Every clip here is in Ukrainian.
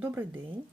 Добрий день!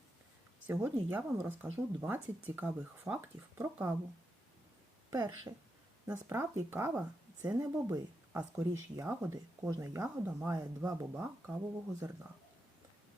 Сьогодні я вам розкажу 20 цікавих фактів про каву. Перше. Насправді кава це не боби, а скоріш ягоди. Кожна ягода має два боба кавового зерна.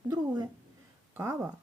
Друге. Кава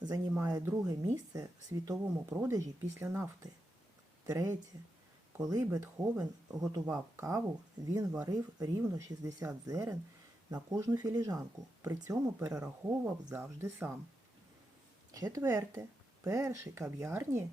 займає друге місце в світовому продажі після нафти. Третє. Коли Бетховен готував каву, він варив рівно 60 зерен на кожну філіжанку, при цьому перераховував завжди сам. Четверте. Перші кав'ярні,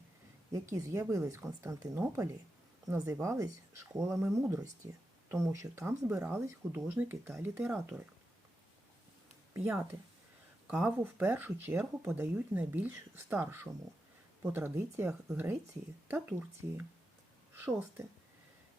які з'явились в Константинополі, називались школами мудрості, тому що там збирались художники та літератори. П'яте. Каву в першу чергу подають найбільш старшому по традиціях Греції та Турції. Шосте.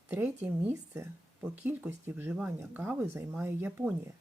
Третє місце по кількості вживання кави займає Японія.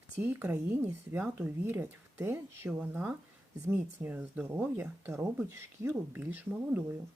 В цій країні свято вірять в те, що вона зміцнює здоров'я та робить шкіру більш молодою.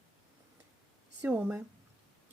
Сьоме.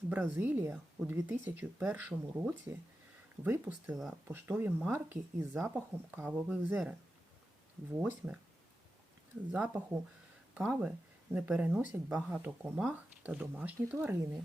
Бразилія у 2001 році випустила поштові марки із запахом кавових зерен. Восьме. Запаху кави не переносять багато комах та домашні тварини.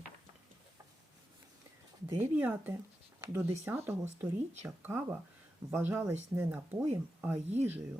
Дев'яте. До 10 століття кава вважалась не напоєм, а їжею.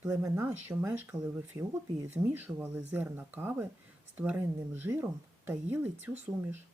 Племена, що мешкали в Ефіопії, змішували зерна кави з тваринним жиром та їли цю суміш.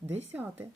Десяте.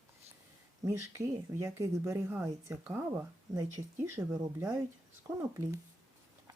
Мішки, в яких зберігається кава, найчастіше виробляють з коноплі.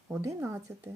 Одинадцяте.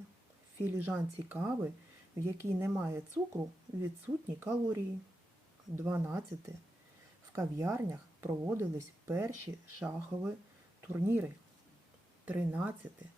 В філіжанці кави, в якій немає цукру, відсутні калорії. Дванадцяте. В кав'ярнях проводились перші шахові турніри. Тринадцяте.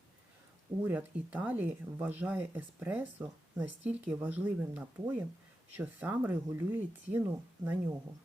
Уряд Італії вважає еспресо настільки важливим напоєм, що сам регулює ціну на нього.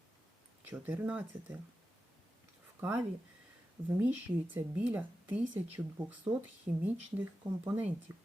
14. В каві вміщується біля 1200 хімічних компонентів.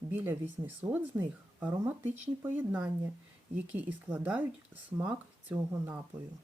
Біля 800 з них ароматичні поєднання, які і складають смак цього напою.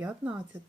15.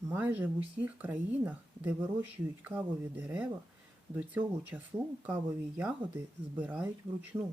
Майже в усіх країнах, де вирощують кавові дерева, до цього часу кавові ягоди збирають вручну.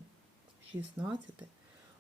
16.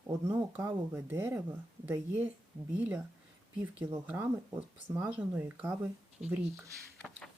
Одно кавове дерево дає біля пів кілограми обсмаженої кави в рік.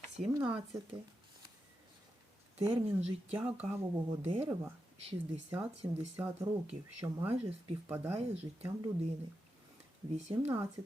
17. Термін життя кавового дерева 60-70 років, що майже співпадає з життям людини. 18.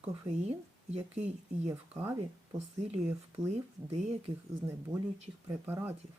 Кофеїн, який є в каві, посилює вплив деяких знеболюючих препаратів.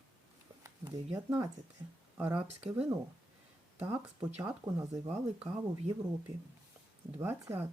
19. Арабське вино. Так спочатку називали каву в Європі. 20.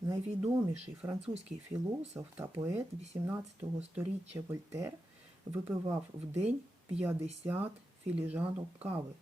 Найвідоміший французький філософ та поет 18 століття Вольтер випивав в день 50 філіжанок кави.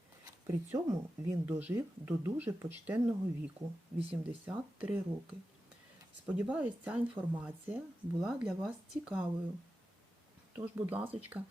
При цьому він дожив до дуже почтенного віку 83 роки. Сподіваюсь, ця інформація була для вас цікавою. Тож, будь ласка,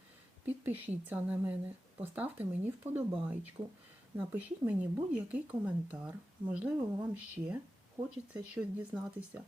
підпишіться на мене, поставте мені вподобайку, напишіть мені будь-який коментар. Можливо, вам ще хочеться щось дізнатися.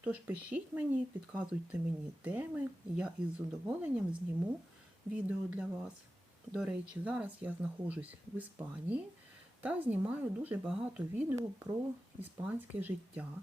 Тож пишіть мені, підказуйте мені теми, я із задоволенням зніму відео для вас. До речі, зараз я знаходжусь в Іспанії та знімаю дуже багато відео про іспанське життя.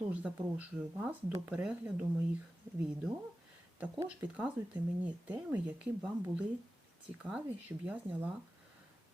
Тож запрошую вас до перегляду моїх відео. Також підказуйте мені теми, які б вам були цікаві, щоб я зняла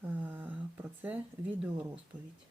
е, про це відеорозповідь.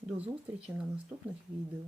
До зустрічі на наступних відео.